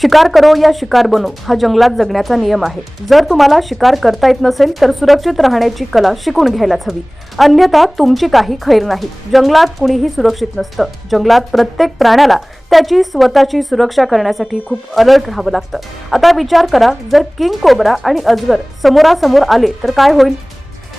शिकार करो या शिकार बनो हा जंगलात जगण्याचा नियम आहे. जर तुम्हाला शिकार करता येत नसेल तर सुरक्षित राहण्याची कला शिकून घ्यायलाच हवी. अन्यथा तुमची काही खैर नाही. जंगलात कुणीही सुरक्षित नसतं. जंगलात प्रत्येक प्राण्याला त्याची स्वतःची सुरक्षा करण्यासाठी खूप अलर्ट राहावं लागतं. आता विचार करा जर किंग कोबरा आणि अजगर समोरासमोर आले तर काय होईल?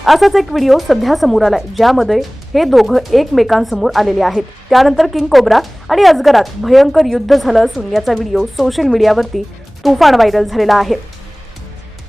असाच एक व्हिडिओ सध्या समोर आलाय ज्यामध्ये हे दोघं एकमेकांसमोर आलेले आहेत. त्यानंतर किंग कोब्रा आणि अजगरात भयंकर युद्ध झालं असून याचा व्हिडिओ सोशल मीडियावरती तुफान व्हायरल झालेला आहे.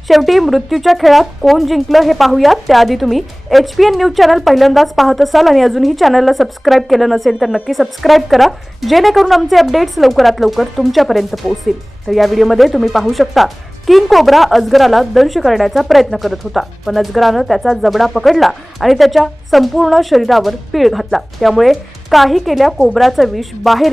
शेवटी मृत्यूच्या खेळात कोण जिंकलं हे पाहूयात. त्याआधी तुम्ही H P N news channel पहिल्यांदाच पाहत असाल आणि अजूनही चॅनलला सबस्क्राईब केलं नसेल तर नक्की सबस्क्राईब करा जेणेकरून आमचे अपडेट्स लवकरात लवकर तुमच्यापर्यंत पोहोचतील. तर या व्हिडिओमध्ये तुम्ही पाहू शकता किंग कोब्रा अजगराला दंश करण्याचा प्रयत्न करत होता. पण अजगरानं त्याचा जबडा पकडला आणि त्याच्या संपूर्ण शरीरावर पीळ घातला. त्यामुळे काही केल्या कोब्राचं विष बाहेर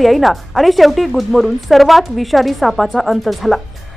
येईना आणि शेवटी गुदमरून सर्वात विषारी सापाचा अंत झाला.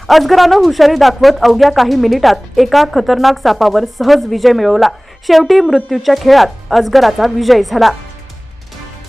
अजगरानं हुशारी दाखवत अवघ्या काही मिनिटात एका खतरनाक सापावर सहज विजय मिळवला. शेवटी मृत्यूच्या खेळात अजगराचा विजय झाला.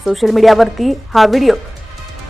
सोशल मीडियावरती हा व्हिडिओ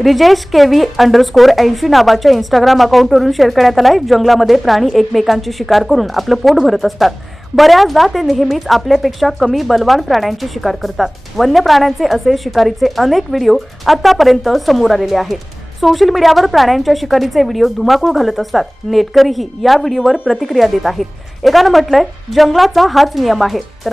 रिजेश केव्ही अंडरस्कोर ऐंशी नावाच्या इंस्टाग्राम अकाउंटवरून शेअर करण्यात आलाय. जंगलामध्ये प्राणी एकमेकांची शिकार करून आपलं पोट भरत असतात. बऱ्याचदा ते नेहमीच आपल्यापेक्षा कमी बलवान प्राण्यांची शिकार करतात. वन्य प्राण्यांचे असे शिकारीचे अनेक व्हिडिओ आतापर्यंत समोर आलेले आहेत. सोशल मीडियावर प्राण्यांच्या शिकारीचे व्हिडिओ धुमाकूळ घालत असतात. नेटकरीही या व्हिडिओवर प्रतिक्रिया देत आहेत. एकानं म्हटलंय जंगलाचा हाच नियम आहे. तर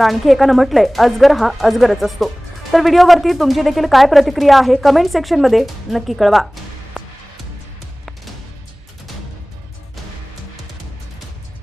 आणखी एकानं म्हटलंय अजगर हा अजगरच असतो. तर व्हिडिओवरती तुमची देखील काय प्रतिक्रिया आहे कमेंट सेक्शनमध्ये नक्की कळवा.